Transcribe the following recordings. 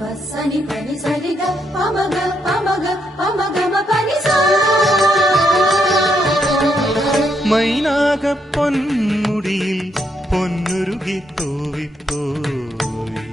పసని పని సరిగ పమగ పమగ పమగమ పని సా മൈനാക പൊന്മുടിയിൽ പൊന്നുരുകി തൂവിപ്പോയി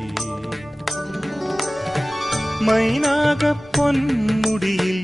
മൈനാക പൊന്മുടിയിൽ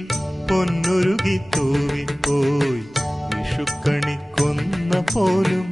പൊന്നുരുകി തൂവിപ്പോയി വിഷുക്കണിക്കൊന്ന പോലും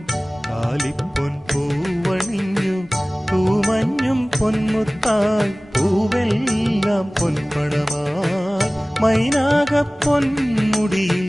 പൊന്മുത്തായി പൂവെല്ലാം പൊൻപണമായി മൈനാക പൊന്മുടിയിൽ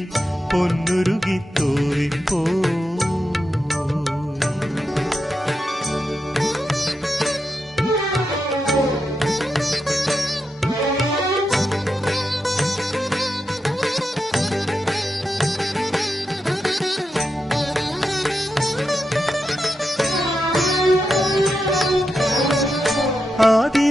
പൊന്നുരുകി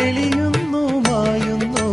തെളിയുന്നു മായുന്നു.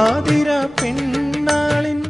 ആതിര പെണ്ണാളിൻ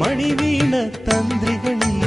മണിവീണ തന്ത്രികളിൽ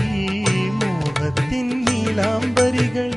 മോഹത്തിൻ നീലാംബരികൾ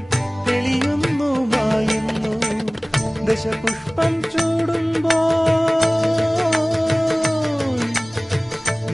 തെളിയുന്നു മായുന്നു. ദശപുഷ്പം ചൂടുമ്പോൾ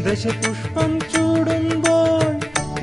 ദശപുഷ്പം ചൂടുമ്പോൾ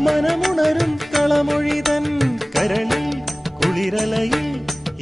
മനമുണരും കളമൊഴിതൻ കരളിൽ കുളിരലയിൽ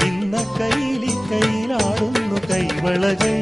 ഇന്ന കൈലി കൈയിലാടുന്നു കൈവളകൾ.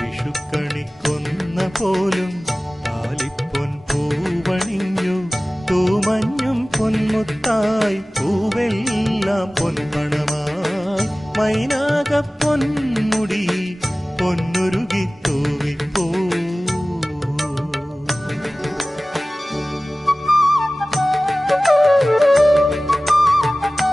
വിഷുക്കണിക്കൊന്ന പോലും കാലിപ്പൊൻ പൂവണിഞ്ഞു. തൂമഞ്ഞും പൊന്മുത്തായി പൂവെല്ലാം പൊൻപണമായി മൈനാക പൊന്മുടി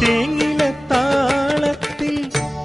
ചേങ്ങില താളത്തിൽ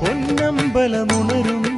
പൊന്നമ്പലമുണരുമ്പോൾ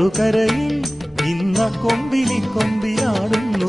മറുകരയിൽ ഇന്ന കൊമ്പിലി കൊമ്പിയാടുന്നു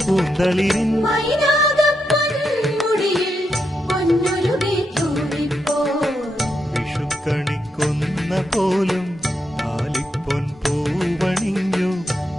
തൂവിപ്പോൾ വിഷുക്കണിക്കൊന്ന പോലും കാലിപ്പൊൻ പൂവണിഞ്ഞു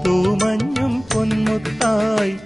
തൂമഞ്ഞും പൊന്മുത്തായി